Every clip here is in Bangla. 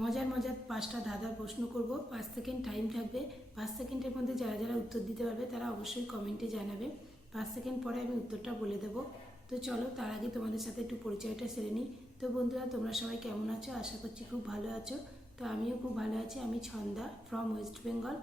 মজার মজার পাঁচটা ধাঁধার প্রশ্ন করব। পাঁচ সেকেন্ড টাইম থাকবে। পাঁচ সেকেন্ডের মধ্যে যারা যারা উত্তর দিতে পারবে, তারা অবশ্যই কমেন্টে জানাবে। পাঁচ সেকেন্ড পরে আমি উত্তরটা বলে দেবো। তো চলো, তার আগে তোমাদের সাথে একটু পরিচয়টা সেরে নিই। তো বন্ধুরা, তোমরা সবাই কেমন আছো? আশা করছি খুব ভালো আছো। তো আমিও খুব ভালো আছি। আমি ছন্দা ফ্রম ওয়েস্ট বেঙ্গল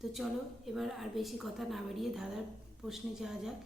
তো চলো, এবার আর বেশি কথা না বাড়িয়ে ধাঁধার প্রশ্নে যাওয়া যাক।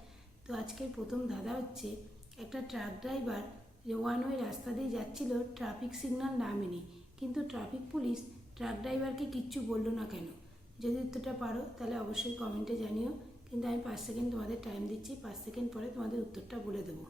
তো আজকের প্রথম ধাঁধা হচ্ছে একটা ট্রাক ড্রাইভার ওয়ান ওয়ে রাস্তা দিয়ে যাচ্ছিল ট্রাফিক সিগন্যাল না মেনে কিন্তু ট্রাফিক পুলিশ ট্রাক ড্রাইভারকে কিচ্ছু বলল না কেন? যদি উত্তরটা পারো, তাহলে অবশ্যই কমেন্টে জানিও। কিন্তু আমি পাঁচ সেকেন্ড তোমাদের টাইম দিচ্ছি, পাঁচ সেকেন্ড পরে তোমাদের উত্তরটা বলে দেবো।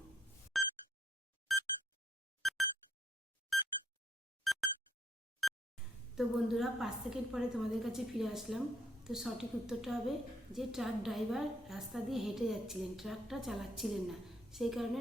তো বন্ধুরা, পাঁচ সেকেন্ড পরে তোমাদের কাছে ফিরে আসলাম। তো সঠিক উত্তরটা হবে যে ট্রাক ড্রাইভার রাস্তা দিয়ে হেঁটে যাচ্ছিলেন ট্রাকটা চালাচ্ছিলেন না। সেই কারণে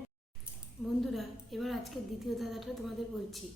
বন্ধুরা, এবার আজকের দ্বিতীয় ধাঁধাটা তোমাদের বলছি।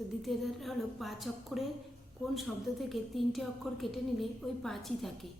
তো দ্বিতীয় ধাঁধাটা হলো পাঁচ অক্ষরের কোন শব্দ থেকে তিনটে অক্ষর কেটে নিলে ওই পাঁচই থাকে।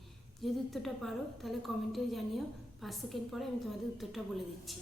যদি উত্তরটা পারো, তাহলে কমেন্টে জানিও। পাঁচ সেকেন্ড পরে আমি তোমাদের উত্তরটা বলে দিচ্ছি।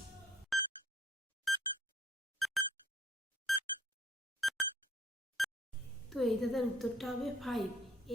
তো এই দাদার উত্তরটা হবে five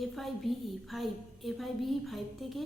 F I V E five F I V থেকে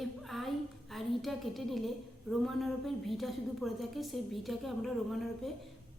এফ আই আর ইটা কেটে নিলে রোমানরূপের ভিটা শুধু পড়ে থাকে, সেই ভিটাকে আমরা রোমানরূপে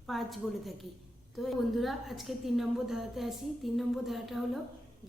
পাঁচ বলে থাকি। তো বন্ধুরা, আজকে তিন নম্বর ধারাতে আসি। তিন নম্বর ধারাটা হলো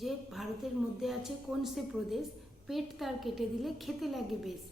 যে ভারতের মধ্যে আছে কোন সে প্রদেশ, পেট তার কেটে দিলে খেতে লাগে বেশ।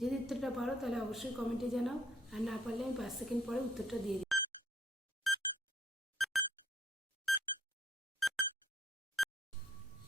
যদি উত্তরটা পারো তাহলে অবশ্যই কমেন্টে জানাও। আর না পারলে আমি পাঁচ সেকেন্ড পরে উত্তরটা দিয়ে দিই।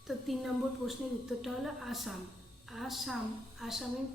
তো তিন নম্বর প্রশ্নের উত্তরটা হলো আসাম। আসাম আসামের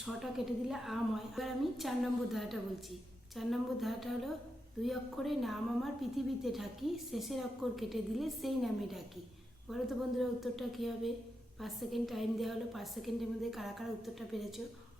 ছটা কেটে দিলে আম হয়। এবার আমি চার নম্বর ধারাটা বলছি। চার নম্বর ধারাটা হলো দুই অক্ষরে নাম আমার পৃথিবীতে ঢাকি, শেষের অক্ষর কেটে দিলে সেই নামে ডাকি। বলো তো বন্ধুরা, উত্তরটা কী হবে? পাঁচ সেকেন্ড টাইম দেওয়া হলো, পাঁচ সেকেন্ডের মধ্যে কারা কারা উত্তরটা পেরেছ?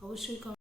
অবশ্যই কম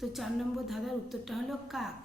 তো চার নম্বর ধাঁধার উত্তরটা হলো কাক।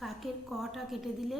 কাকের কটা কেটে দিলে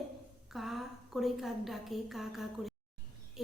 কা করে কাক ডাকে, কা কা করে।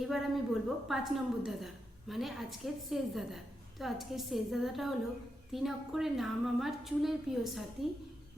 এইবার আমি বলব পাঁচ নম্বর দাদা মানে আজকের শেষ দাদা তো আজকের শেষ দাদাটা হলো তিন অক্ষরের নাম আমার, চুলের প্রিয় সাথী।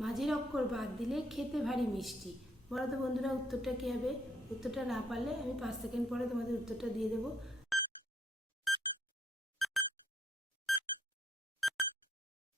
মাঝের অক্ষর বাদ দিলে খেতে ভারী মিষ্টি। বলো তো বন্ধুরা, উত্তরটা কী হবে? উত্তরটা না পারলে আমি পাঁচ সেকেন্ড পরে তোমাদের উত্তরটা দিয়ে দেবো।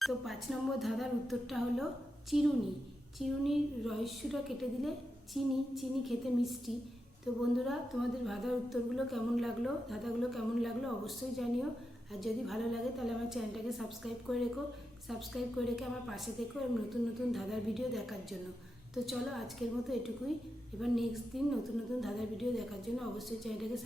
তো পাঁচ নম্বর ধাঁধার উত্তরটা হলো চিরুনি। চিরুনির রহস্যটা কেটে দিলে চিনি চিনি খেতে মিষ্টি। তো বন্ধুরা, তোমাদের ধাঁধার উত্তরগুলো কেমন লাগল? ধাঁধাগুলো কেমন লাগল অবশ্যই জানিও। আর যদি ভালো লাগে তাহলে আমার চ্যানেলটাকে সাবস্ক্রাইব করে রেখো, সাবস্ক্রাইব করে রেখে আমার পাশে থেকো এবং নতুন নতুন ধাঁধার ভিডিও দেখার জন্য। তো চলো আজকের মতো এটুকুই। এবার নেক্সট দিন নতুন নতুন ধাঁধার ভিডিও দেখার জন্য অবশ্যই চ্যানেলটাকে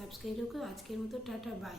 সাবস্ক্রাইব রেখো। আজকের মতো টাটা বাই